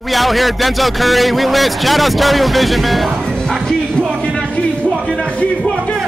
We out here, Denzel Curry. We lit. Shout out StereoVision, man. I keep walking, I keep walking, I keep walking.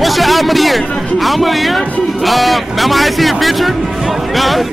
What's your album of the year? Album of the year? Uh, Mama I See Your Future? No.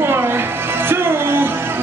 One, two,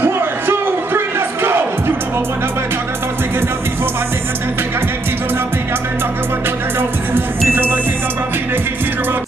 one, two, three, let's go. You never want to bet talking, so speaking up for my niggas that think I can't keep them nothing. I've been talking those that don't. This of a king of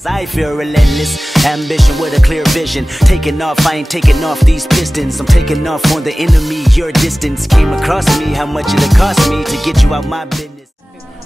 I feel relentless, ambition with a clear vision. Taking off, I ain't taking off these pistons. I'm taking off on the enemy. Your distance came across me. How much it cost me to get you out my business?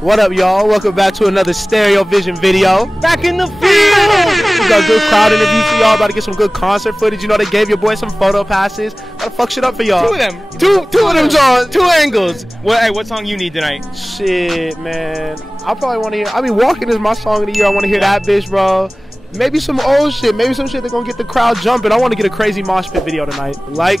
What up, y'all? Welcome back to another StereoVision video. Back in the field! We got good crowd interviews for y'all. About to get some good concert footage. You know, they gave your boy some photo passes. Gotta fuck shit up for y'all. Two of them. Two, two of them, John. Two angles. What? Hey, what song you need tonight? Shit, man. I probably want to hear. I mean, Walkin is my song of the year. I want to hear that bitch, bro. Maybe some old shit. Maybe some shit that's gonna get the crowd jumping. I want to get a crazy mosh pit video tonight. Like,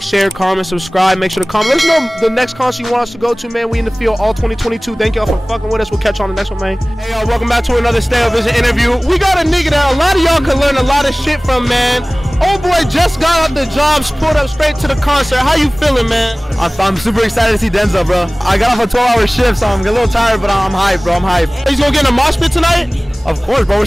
share, comment, subscribe. Make sure to comment. Let us know the next concert you want us to go to, man. We in the field all 2022. Thank y'all for fucking with us. We'll catch you on the next one, man. Hey, y'all. Welcome back to another StereoVision interview. We got a nigga that a lot of y'all can learn a lot of shit from, man. Old boy just got out the jobs, pulled up straight to the concert. How you feeling, man? I'm, I'm super excited to see Denzel, bro. I got off a 12 hour shift, so I'm a little tired, but I'm hyped, bro. I'm hyped. He's gonna get in a mosh pit tonight? Of course, bro. We're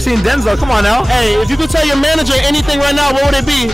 seeing Denzel. Come on now. Hey, if you could tell your manager anything right now, what would it be?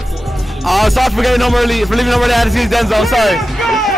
Uh, sorry for getting home early, for leaving home early. I had to see Denzel. I'm sorry.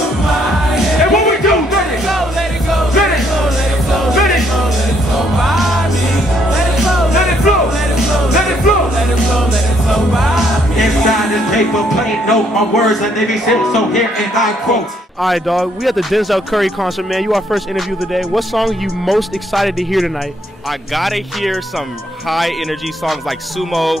Inside this paper plate note, my words are navy seal, so here and I quote. All right, dog. We at the Denzel Curry concert, man. You our first interview of the day. What song are you most excited to hear tonight? I gotta hear some high energy songs like Sumo.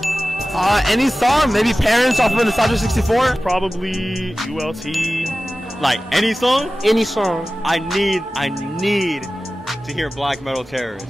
Uh, any song? Maybe Parents off of Nostalgic 64? Probably ULT. Like any song? Any song. I need, I need to hear Black Metal Terrorist.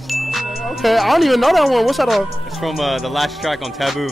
Okay, I don't even know that one. What's that on? It's from uh, the last track on Taboo.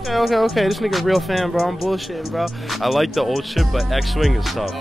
Okay, okay, okay. This nigga real fan, bro. I'm bullshitting, bro. I like the old shit, but X-Wing is tough.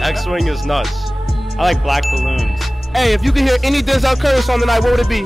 X-Wing is nuts. I like Black Balloons. Hey, if you could hear any Denzel Curry song tonight, what would it be?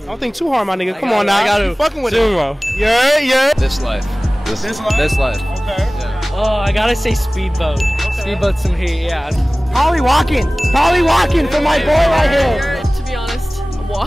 I Don't think too hard, my nigga. Come on now. I gotta- You fucking with it. Sumo. Yeah, yeah. This life. This, This life? This life. Okay. Oh, I gotta say speedboat. Speedboat some heat, yeah. Polly walking. Polly walking for my boy right here.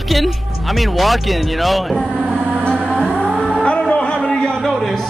To be honest, walking. I mean, walking, you know? I don't know how many of y'all know this,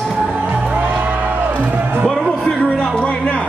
but I'm gonna figure it out right now.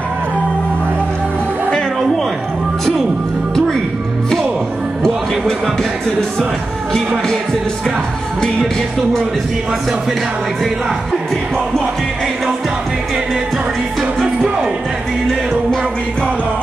And a one, two, three, four. Walking with my back to the sun, keep my head to the sky. Me against the world is me, myself, and I like daylight. Keep on walking, ain't no stopping in that dirty, filthy world. That the little world we call our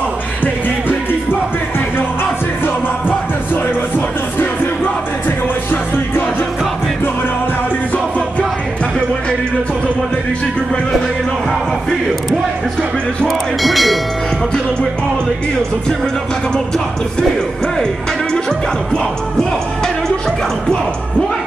one lady, she been regulating on how I feel. What? Describing is raw and real. I'm dealing with all the ills. I'm tearing up like I'm on Dr. Steel. Hey, I know you sure gotta walk, walk. I know you sure gotta walk. What?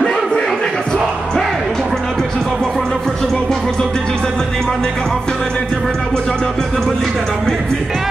Let real niggas talk. Hey, I walk from the the some digits that lately, my nigga, I'm feeling it different. I want y'all to better believe that I meant it.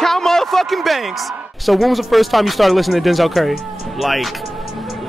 Count motherfucking banks. So when was the first time you started listening to Denzel Curry? Like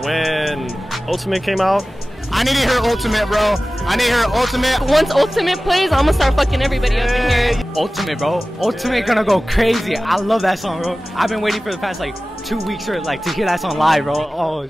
when Ultimate came out. I need to hear Ultimate, bro. I need to hear Ultimate. Once Ultimate plays, I'm gonna start fucking everybody up in here. Ultimate, bro. Ultimate gonna go crazy. I love that song, bro. I've been waiting for the past like two weeks or like to hear that song live, bro. Oh,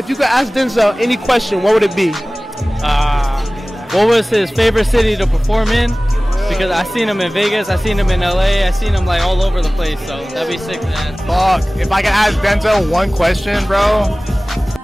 if you could ask Denzel any question, what would it be? Uh, what was his favorite city to perform in? Because I seen him in Vegas, I seen him in LA, I seen him like all over the place. So that'd be sick, man. Fuck. If I could ask Denzel one question, bro.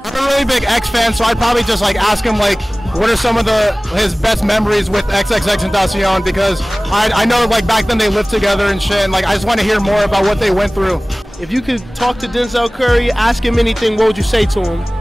I'm a really big X fan, so I'd probably just like ask him like, what are some of the his best memories with XXXTentacion? Because I, I know like back then they lived together and shit, and like I just want to hear more about what they went through. If you could talk to Denzel Curry, ask him anything, what would you say to him?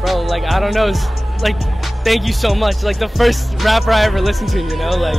Bro, like I don't know, it's, like thank you so much. Like the first rapper I ever listened to, you know, like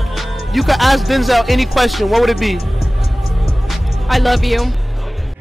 You could ask Denzel any question, what would it be? I love you.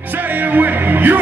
Say it with you,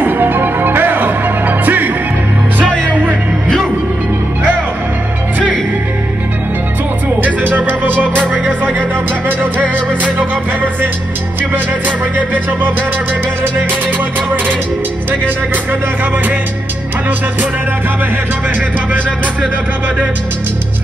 I know that's what I cover hit. Dropping hip hop and it.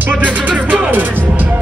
But this is the rules.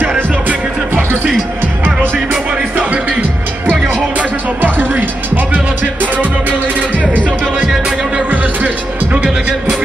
That is the biggest hypocrisy. I don't see nobody stopping me. Bro, your whole life is a mockery. A militant, I don't know million. It's a million, I am the realest bitch. No gilligan, put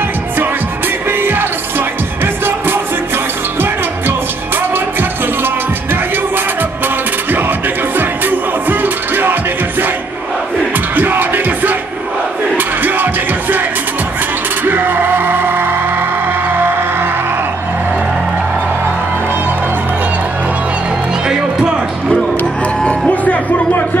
One time?